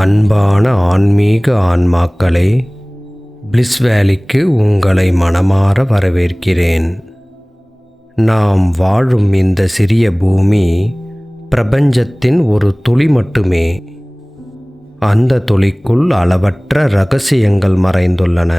அன்பான ஆன்மீக ஆன்மாக்களே பிளிஸ் வேலிக்கு உங்களை மனமாற வரவேற்கிறேன். நாம் வாழும் இந்த சிறிய பூமி பிரபஞ்சத்தின் ஒரு துளி மட்டுமே. அந்த துளிக்குள் அளவற்ற ரகசியங்கள் மறைந்துள்ளன.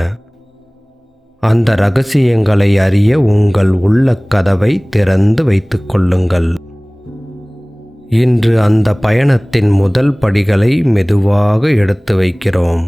அந்த ரகசியங்களை அறிய உங்கள் உள்ள கதவை திறந்து வைத்துக்கொள்ளுங்கள் இன்று அந்த பயணத்தின் முதல் படிகளை மெதுவாக எடுத்து வைக்கிறோம்.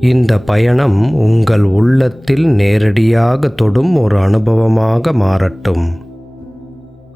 இந்த பயணம் உங்கள் உள்ளத்தில் நேரடியாக தொடும் ஒரு அனுபவமாக மாறட்டும்.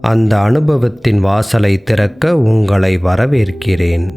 அந்த அனுபவத்தின் வாசலை திறக்க உங்களை வரவேற்கிறேன்.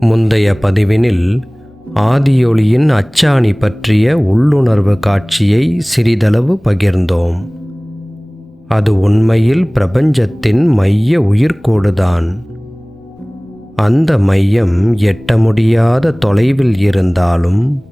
முந்தைய பதிவினில் ஆதியொளியின் அச்சாணி பற்றிய உள்ளுணர்வு காட்சியை சிறிதளவு பகிர்ந்தோம். அது உண்மையில் பிரபஞ்சத்தின் மைய உயிர்கோடுதான் அந்த மையம் எட்ட முடியாத தொலைவில் இருந்தாலும்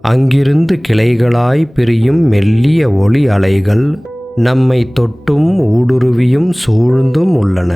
அங்கிருந்து கிளைகளாய் பிரியும் மெல்லிய ஒளி அலைகள் நம்மை தொட்டும் ஊடுருவியும் சூழ்ந்தும் உள்ளன.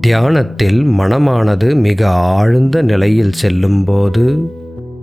தியானத்தில் மனமானது மிக ஆழ்ந்த நிலையில் செல்லும்போது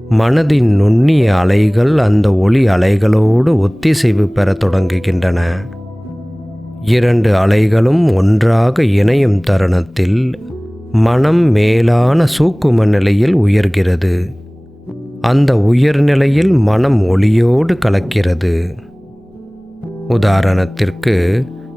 மனதின் நுண்ணிய அலைகள் அந்த ஒளி அலைகளோடு ஒத்திசைவு பெறத் தொடங்குகின்றன. இரண்டு அலைகளும் ஒன்றாக இணையும் தருணத்தில் மனம் மேலான சூக்கும நிலையில் உயர்கிறது. அந்த உயர்நிலையில் மனம் ஒளியோடு கலக்கிறது. உதாரணத்திற்கு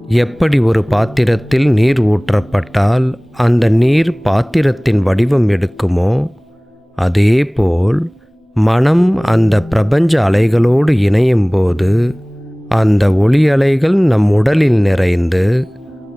எப்படி ஒரு பாத்திரத்தில் நீர் ஊற்றப்பட்டால் அந்த நீர் பாத்திரத்தின் வடிவம் எடுக்குமோ அதேபோல் மனம் அந்த பிரபஞ்ச அலைகளோடு இணையும் போது அந்த ஒளி அலைகள் நம் உடலில் நிறைந்து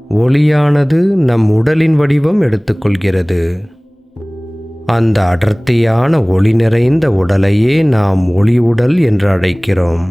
ஒளியானது நம் உடலின் வடிவம் எடுத்துக்கொள்கிறது. அந்த அடர்த்தியான ஒளி நிறைந்த உடலையே நாம் ஒளி உடல் என்று அழைக்கிறோம்.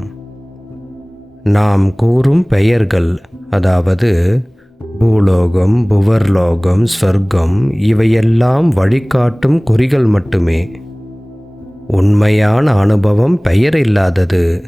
நாம் கூறும் பெயர்கள் அதாவது பூலோகம் புவர்லோகம் ஸ்வர்க்கம் இவையெல்லாம் வழிகாட்டும் குறிகள் மட்டுமே. உண்மையான அனுபவம் பெயர் இல்லாதது.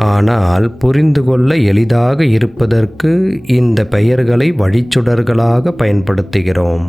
ஆனால் புரிந்து கொள்ள எளிதாக இருப்பதற்கு இந்த பெயர்களை வழிச்சுடர்களாக பயன்படுத்துகிறோம்.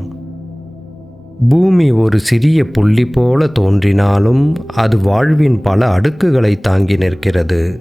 பூமி ஒரு சிறிய புள்ளி போல தோன்றினாலும் அது வாழ்வின் பல அடுக்குகளை தாங்கி நிற்கிறது.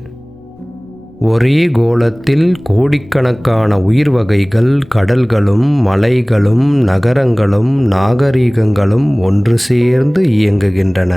ஒரே கோலத்தில் கோடிக்கணக்கான உயிர் வகைகள் கடல்களும் மலைகளும் நகரங்களும் நாகரீகங்களும் ஒன்று சேர்ந்து இயங்குகின்றன.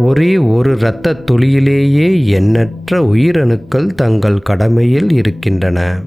ஒரே ஒரு இரத்த துளியிலேயே எண்ணற்ற உயிரணுக்கள் தங்கள் கடமையில் இருக்கின்றன.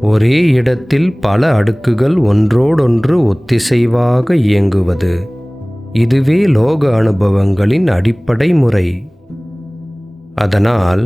ஒரே இடத்தில் பல அடுக்குகள் ஒன்றோடொன்று ஒத்திசைவாக இயங்குவது இதுவே லோக அனுபவங்களின் அடிப்படை முறை. அதனால்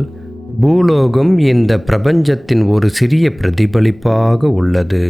பூலோகம் இந்த பிரபஞ்சத்தின் ஒரு சிறிய பிரதிபலிப்பாக உள்ளது.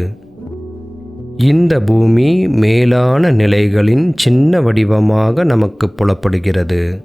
இந்த பூமி மேலான நிலைகளின் சின்ன வடிவமாக நமக்கு புலப்படுகிறது.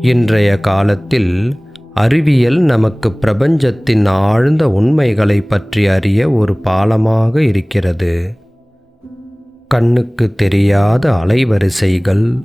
இன்றைய காலத்தில் அறிவியல் நமக்கு பிரபஞ்சத்தின் ஆழ்ந்த உண்மைகளை பற்றி அறிய ஒரு பாலமாக இருக்கிறது. கண்ணுக்கு தெரியாத அலைவரிசைகள்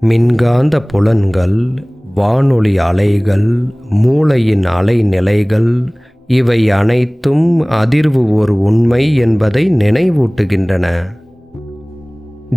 மின்காந்த புலன்கள் வானொலி அலைகள் மூளையின் அலைநிலைகள் இவை அனைத்தும் அதிர்வு ஒரு உண்மை என்பதை நினைவூட்டுகின்றன.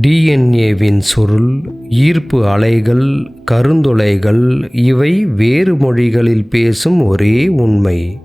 டிஎன்ஏவின் சுருள் ஈர்ப்பு அலைகள் கருந்துளைகள் இவை வேறு மொழிகளில் பேசும் ஒரே உண்மை.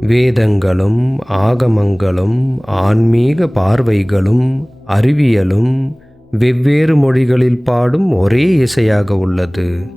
வேதங்களும் ஆகமங்களும் ஆன்மீக பார்வைகளும் அறிவியலும் வெவ்வேறு மொழிகளில் பாடும் ஒரே இசையாக உள்ளது.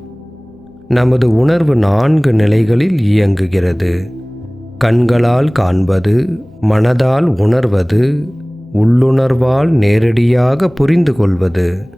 நமது உணர்வு நான்கு நிலைகளில் இயங்குகிறது. கண்களால் காண்பது மனதால் உணர்வது உள்ளுணர்வால் நேரடியாக புரிந்து கொள்வது.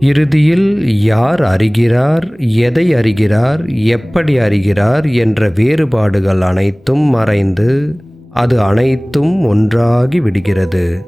இறுதியில் யார் அறிகிறார் எதை அறிகிறார் எப்படி அறிகிறார் என்ற வேறுபாடுகள் அனைத்தும் மறைந்து அது அனைத்தும் ஒன்றாகி விடுகிறது.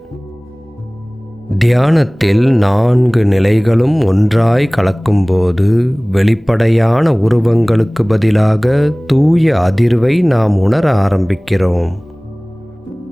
தியானத்தில் நான்கு நிலைகளும் ஒன்றாய் கலக்கும்போது வெளிப்படையான உருவங்களுக்கு பதிலாக தூய அதிர்வை நாம் உணர ஆரம்பிக்கிறோம்.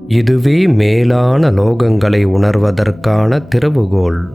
இதுவே மேலான லோகங்களை உணர்வதற்கான திறவுகோல்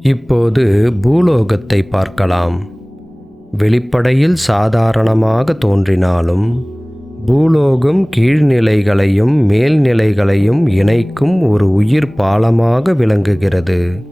இப்போது பூலோகத்தை பார்க்கலாம். வெளிப்படையில் சாதாரணமாக தோன்றினாலும் பூலோகம் கீழ்நிலைகளையும் மேல்நிலைகளையும் இணைக்கும் ஒரு உயிர் பாலமாக விளங்குகிறது.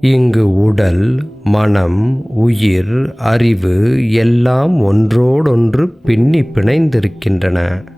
இங்கு உடல் மனம் உயிர் அறிவு எல்லாம் ஒன்றோடொன்று பின்னி பிணைந்திருக்கின்றன.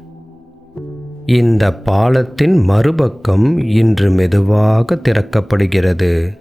இந்த பாலத்தின் மறுபக்கம் இன்று மெதுவாக திறக்கப்படுகிறது.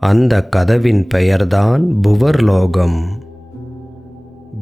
அந்த கதவின் பெயர்தான் புவர்லோகம்.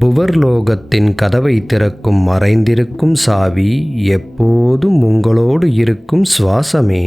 புவர்லோகத்தின் கதவை திறக்கும் மறைந்திருக்கும் சாவி எப்போதும் உங்களோடு இருக்கும் சுவாசமே.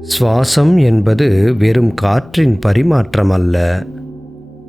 சுவாசம் என்பது வெறும் காற்றின் பரிமாற்றம் அல்ல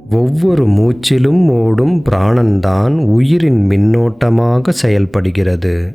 ஒவ்வொரு மூச்சிலும் ஓடும் பிராணன்தான் உயிரின் மின்னோட்டமாக செயல்படுகிறது.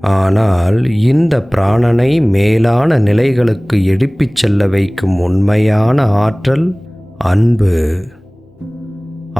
ஆனால் இந்த பிராணனை மேலான நிலைகளுக்கு எடுப்பிச் செல்ல வைக்கும் உண்மையான ஆற்றல் அன்பு.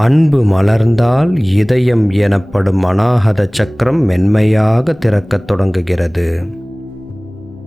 அன்பு மலர்ந்தால் இதயம் எனப்படும் அனாகத சக்கரம் மென்மையாக திறக்கத் தொடங்குகிறது.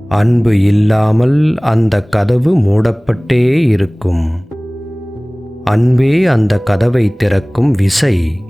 அன்பு இல்லாமல் அந்த கதவு மூடப்பட்டே இருக்கும். அன்பே அந்த கதவை திறக்கும் விசை.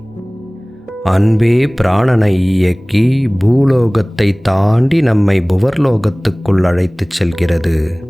அன்பே பிராணனை இயக்கி பூலோகத்தை தாண்டி நம்மை புவர்லோகத்துக்குள் அழைத்துச் செல்கிறது.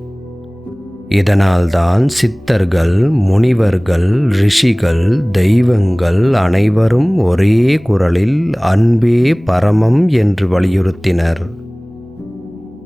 இதனால்தான் சித்தர்கள் முனிவர்கள் ரிஷிகள் தெய்வங்கள் அனைவரும் ஒரே குரலில் அன்பே பரமம் என்று வலியுறுத்தினர்.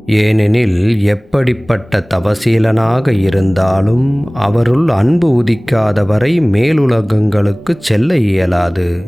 ஏனெனில் எப்படிப்பட்ட தவசீலனாக இருந்தாலும் அவருள் அன்பு உதிக்காதவரை மேலுலகங்களுக்கு செல்ல இயலாது.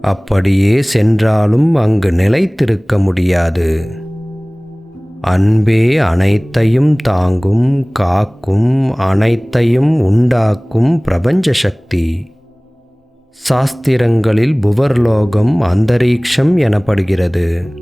அப்படியே சென்றாலும் அங்கு நிலைத்திருக்க முடியாது. அன்பே அனைத்தையும் தாங்கும் காக்கும் அனைத்தையும் உண்டாக்கும் பிரபஞ்ச சக்தி. சாஸ்திரங்களில் புவர்லோகம் அந்தரீக்ஷம் எனப்படுகிறது.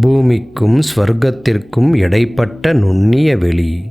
பூமிக்கும் ஸ்வர்க்கத்திற்கும் இடைப்பட்ட நுண்ணிய வெளி.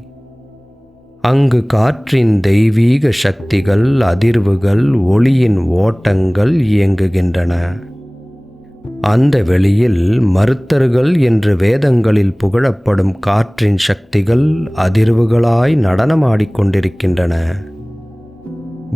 அங்கு காற்றின் தெய்வீக சக்திகள் அதிர்வுகள் ஒளியின் ஓட்டங்கள் இயங்குகின்றன. அந்த வெளியில் மருத்தர்கள் என்று வேதங்களில் புகழப்படும் காற்றின் சக்திகள் அதிர்வுகளாய் நடனமாடிக்கொண்டிருக்கின்றன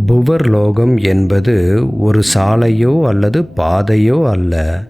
புவர்லோகம் என்பது ஒரு சாலையோ அல்லது பாதையோ அல்ல.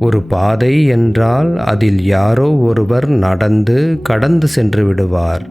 ஒரு பாதை என்றால் அதில் யாரோ ஒருவர் நடந்து கடந்து சென்று விடுவார்.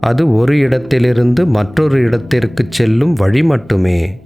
அது ஒரு இடத்திலிருந்து மற்றொரு இடத்திற்கு செல்லும் வழி மட்டுமே.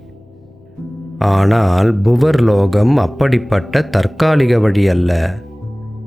ஆனால் புவர்லோகம் அப்படிப்பட்ட தற்காலிக வழி அல்ல.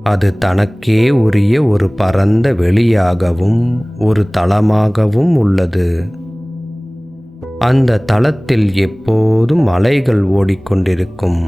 அது தனக்கே உரிய ஒரு பரந்த வெளியாகவும் ஒரு தளமாகவும் உள்ளது. அந்த தளத்தில் எப்போதும் அலைகள் ஓடிக்கொண்டிருக்கும்.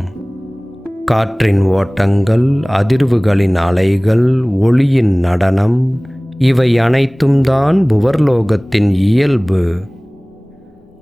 காற்றின் ஓட்டங்கள் அதிர்வுகளின் அலைகள் ஒளியின் நடனம் இவை அனைத்தும் தான் புவர்லோகத்தின் இயல்பு.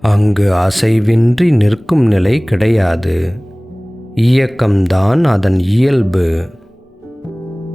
அங்கு அசைவின்றி நிற்கும் நிலை கிடையாது. இயக்கம்தான் அதன் இயல்பு.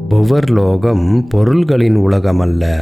புவர்லோகம் பொருள்களின் உலகமல்ல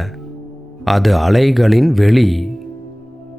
அது அலைகளின் வெளி.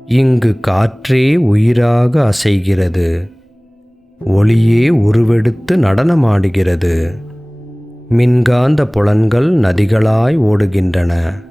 இங்கு காற்றே உயிராக அசைகிறது ஒளியே உருவெடுத்து நடனமாடுகிறது. மின்காந்த புலன்கள் நதிகளாய் ஓடுகின்றன.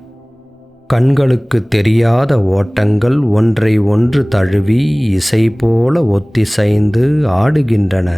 கண்களுக்கு தெரியாத ஓட்டங்கள் ஒன்றை ஒன்று தழுவி இசை போல ஒத்திசைந்து ஆடுகின்றன.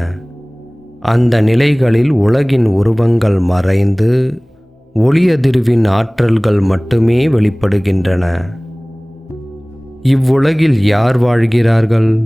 அந்த நிலைகளில் உலகின் உருவங்கள் மறைந்து ஒளியதிர்வின் ஆற்றல்கள் மட்டுமே வெளிப்படுகின்றன. இவ்வுலகில் யார் வாழ்கிறார்கள்?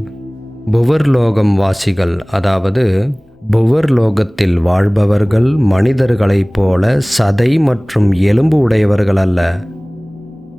புவர்லோகம் வாசிகள் அதாவது புவர்லோகத்தில் வாழ்பவர்கள் மனிதர்களைப் போல சதை மற்றும் எலும்பு உடையவர்கள் அல்ல.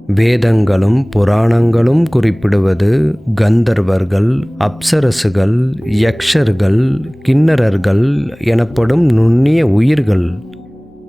வேதங்களும் புராணங்களும் குறிப்பிடுவது கந்தர்வர்கள் அப்சரசுகள் யக்ஷர்கள் கிண்ணரர்கள் எனப்படும் நுண்ணிய உயிர்கள்.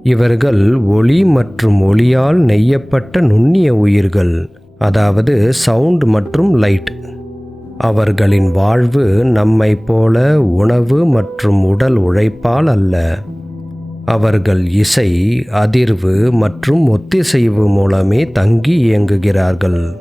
இவர்கள் ஒளி மற்றும் ஒளியால் நெய்யப்பட்ட நுண்ணிய உயிர்கள் அதாவது சவுண்ட் மற்றும் லைட். அவர்களின் வாழ்வு நம்மை போல உணவு மற்றும் உடல் உழைப்பால் அல்ல. அவர்கள் இசை அதிர்வு மற்றும் ஒத்திசைவு மூலமே தங்கி இயங்குகிறார்கள்.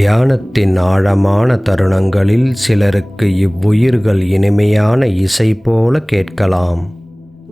தியானத்தின் ஆழமான தருணங்களில் சிலருக்கு இவ்வுயிர்கள் இனிமையான இசை போல கேட்கலாம்.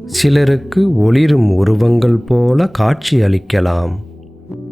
சிலருக்கு ஒளிரும் உருவங்கள் போல காட்சி அளிக்கலாம்.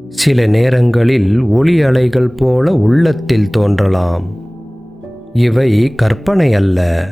சில நேரங்களில் ஒளி அலைகள் போல உள்ளத்தில் தோன்றலாம். இவை கற்பனை அல்ல.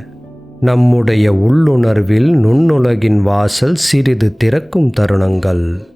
நம்முடைய உள்ளுணர்வில் நுண்ணுலகின் வாசல் சிறிது திறக்கும் தருணங்கள்.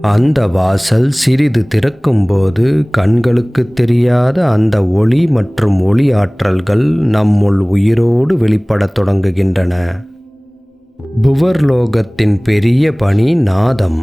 அந்த வாசல் சிறிது திறக்கும்போது கண்களுக்கு தெரியாத அந்த ஒளி மற்றும் ஒளி ஆற்றல்கள் நம்முள் உயிரோடு வெளிப்படத் தொடங்குகின்றன. புவர்லோகத்தின் பெரிய பணி நாதம்.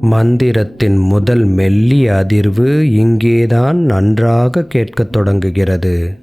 மந்திரத்தின் முதல் மெல்லிய அதிர்வு இங்கேதான் நன்றாக கேட்கத் தொடங்குகிறது.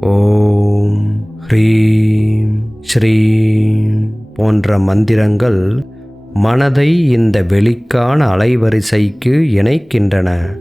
ஓம். ஹ்ரீம் ஸ்ரீம் போன்ற மந்திரங்கள் மனதை இந்த வெளிக்கான அலைவரிசைக்கு இணைக்கின்றன.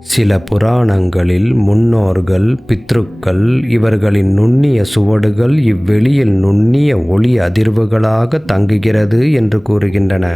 சில புராணங்களில் முன்னோர்கள் பித்ருக்கள் இவர்களின் நுண்ணிய சுவடுகள் இவ்வெளியில் நுண்ணிய ஒளி அதிர்வுகளாக தங்குகிறது என்று கூறுகின்றன.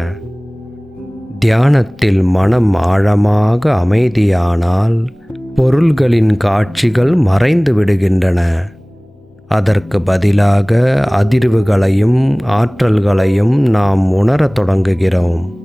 தியானத்தில் மனம் ஆழமாக அமைதியானால் பொருள்களின் காட்சிகள் மறைந்து விடுகின்றன. அதற்கு பதிலாக அதிர்வுகளையும் ஆற்றல்களையும் நாம் உணரத் தொடங்குகிறோம்.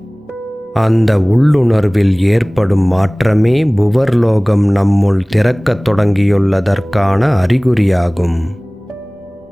அந்த உள்ளுணர்வில் ஏற்படும் மாற்றமே புவர்லோகம் நம்முள் திறக்கத் தொடங்கியுள்ளதற்கான அறிகுறியாகும்.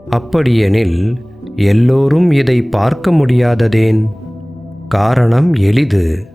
அப்படியெனில் எல்லோரும் இதை பார்க்க முடியாததேன்? காரணம் எளிது.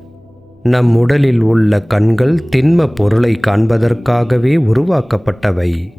நம் உடலில் உள்ள கண்கள் திண்ம பொருளை காண்பதற்காகவே உருவாக்கப்பட்டவை.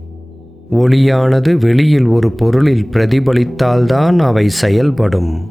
ஒளியானது வெளியில் ஒரு பொருளில் பிரதிபலித்தால்தான் அவை செயல்படும்.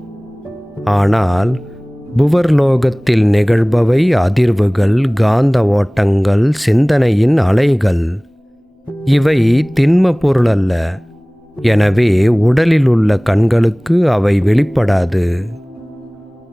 ஆனால் புவர்லோகத்தில் நிகழ்பவை அதிர்வுகள் காந்த ஓட்டங்கள் சிந்தனையின் அலைகள். இவை திண்ம பொருள் அல்ல எனவே உடலில் உள்ள கண்களுக்கு அவை வெளிப்படாது.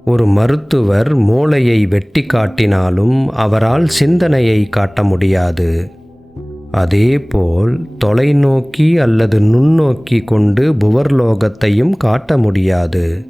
ஒரு மருத்துவர் மூளையை வெட்டி காட்டினாலும் அவரால் சிந்தனையை காட்ட முடியாது. அதேபோல் தொலைநோக்கி அல்லது நுண்ணோக்கி கொண்டு புவர்லோகத்தையும் காட்ட முடியாது.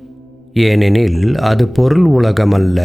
ஏனெனில் அது பொருள் உலகமல்ல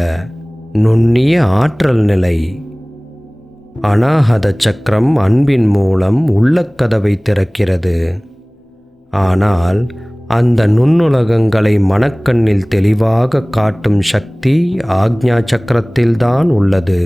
நுண்ணிய ஆற்றல் நிலை. அனாகத சக்கரம் அன்பின் மூலம் உள்ளக்கதவை திறக்கிறது. ஆனால் அந்த நுண்ணுலகங்களை மனக்கண்ணில் தெளிவாக காட்டும் சக்தி ஆக்ஞா சக்கரத்தில்தான் உள்ளது.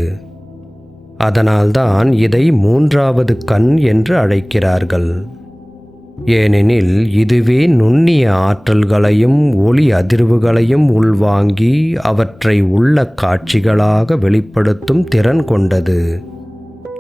அதனால்தான் இதை மூன்றாவது கண் என்று அழைக்கிறார்கள். ஏனெனில் இதுவே நுண்ணிய ஆற்றல்களையும் ஒளி அதிர்வுகளையும் உள்வாங்கி அவற்றை உள்ள காட்சிகளாக வெளிப்படுத்தும் திறன் கொண்டது.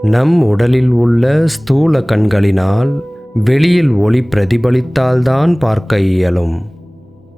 நம் உடலில் உள்ள ஸ்தூல கண்களினால் வெளியில் ஒளி பிரதிபலித்தால்தான் பார்க்க இயலும்.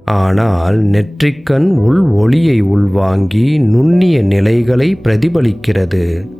ஆனால் நெற்றிக்கண் உள் ஒளியை உள்வாங்கி நுண்ணிய நிலைகளை பிரதிபலிக்கிறது.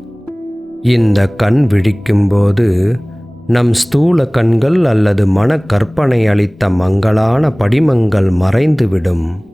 இந்த கண் விழிக்கும்போது நம் ஸ்தூல கண்கள் அல்லது மன கற்பனை அளித்த மங்களான படிமங்கள் மறைந்துவிடும்.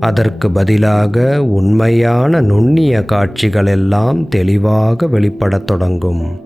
அதற்கு பதிலாக உண்மையான நுண்ணிய காட்சிகளெல்லாம் தெளிவாக வெளிப்படத் தொடங்கும்.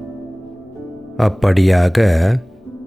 அப்படியாக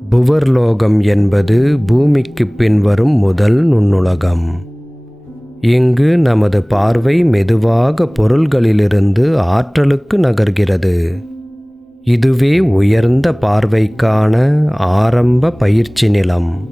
புவர்லோகம் என்பது பூமிக்கு பின்வரும் முதல் நுண்ணுலகம். இங்கு நமது பார்வை மெதுவாக பொருள்களிலிருந்து ஆற்றலுக்கு நகர்கிறது. இதுவே உயர்ந்த பார்வைக்கான ஆரம்ப பயிற்சி நிலம்.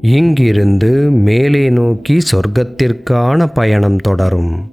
இங்கிருந்து மேலே நோக்கி சொர்க்கத்திற்கான பயணம் தொடரும்.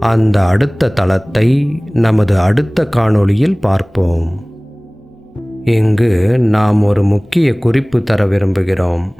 அந்த அடுத்த தளத்தை நமது அடுத்த காணொளியில் பார்ப்போம். இங்கு நாம் ஒரு முக்கிய குறிப்பு தர விரும்புகிறோம்.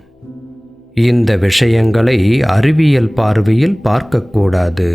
இந்த விஷயங்களை அறிவியல் பார்வையில் பார்க்கக்கூடாது.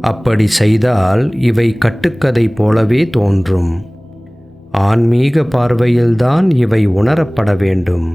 அப்படி செய்தால் இவை கட்டுக்கதை போலவே தோன்றும். ஆன்மீக பார்வையில்தான் இவை உணரப்பட வேண்டும்.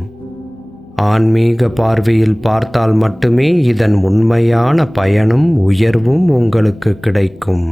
ஆன்மீக பார்வையில் பார்த்தால் மட்டுமே இதன் உண்மையான பயனும் உயர்வும் உங்களுக்கு கிடைக்கும்.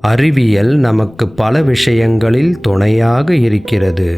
அறிவியல் நமக்கு பல விஷயங்களில் துணையாக இருக்கிறது.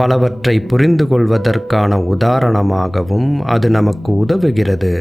பலவற்றை புரிந்து கொள்வதற்கான உதாரணமாகவும் அது நமக்கு உதவுகிறது.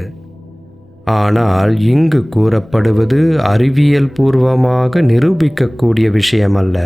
ஆனால் இங்கு கூறப்படுவது அறிவியல் பூர்வமாக நிரூபிக்கக்கூடிய விஷயமல்ல.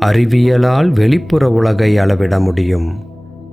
அறிவியலால் வெளிப்புற உலகை அளவிட முடியும்.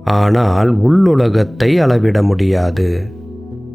ஆனால் உள்ளுலகத்தை அளவிட முடியாது.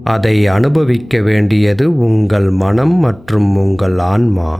அதை அனுபவிக்க வேண்டியது உங்கள் மனம் மற்றும் உங்கள் ஆன்மா.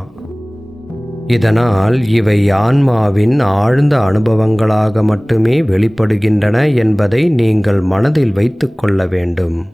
இதனால் இவை ஆன்மாவின் ஆழ்ந்த அனுபவங்களாக மட்டுமே வெளிப்படுகின்றன என்பதை நீங்கள் மனதில் வைத்து கொள்ள வேண்டும்.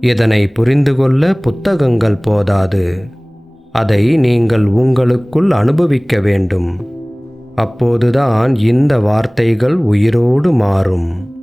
இதனை புரிந்து கொள்ள புத்தகங்கள் போதாது. அதை நீங்கள் உங்களுக்குள் அனுபவிக்க வேண்டும். அப்போதுதான் இந்த வார்த்தைகள் உயிரோடு மாறும்.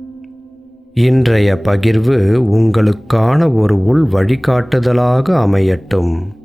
இன்றைய பகிர்வு உங்களுக்கான ஒரு உள் வழிகாட்டுதலாக அமையட்டும்.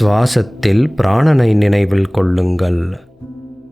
சுவாசத்தில் பிராணனை நினைவில் கொள்ளுங்கள்.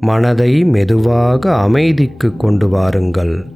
மனதை மெதுவாக அமைதிக்கு கொண்டு வாருங்கள்.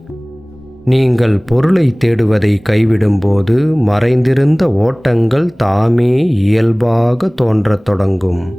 நீங்கள் பொருளை தேடுவதை கைவிடும்போது மறைந்திருந்த ஓட்டங்கள் தாமே இயல்பாக தோன்றத் தொடங்கும்.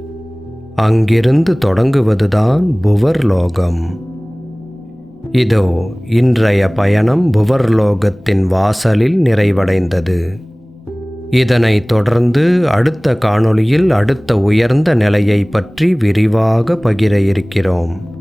அங்கிருந்து தொடங்குவதுதான் புவர்லோகம். இதோ இன்றைய பயணம் புவர்லோகத்தின் வாசலில் நிறைவடைந்தது. இதனைத் தொடர்ந்து அடுத்த காணொளியில் அடுத்த உயர்ந்த நிலையை பற்றி விரிவாக பகிர இருக்கிறோம்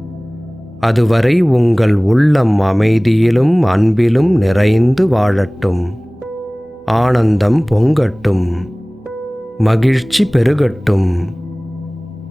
அதுவரை உங்கள் உள்ளம் அமைதியிலும் அன்பிலும் நிறைந்து வாழட்டும். ஆனந்தம் பொங்கட்டும். மகிழ்ச்சி பெருகட்டும்.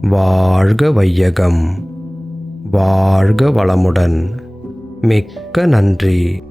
வாழ்க வையகம். வாழ்க வளமுடன். மிக்க நன்றி.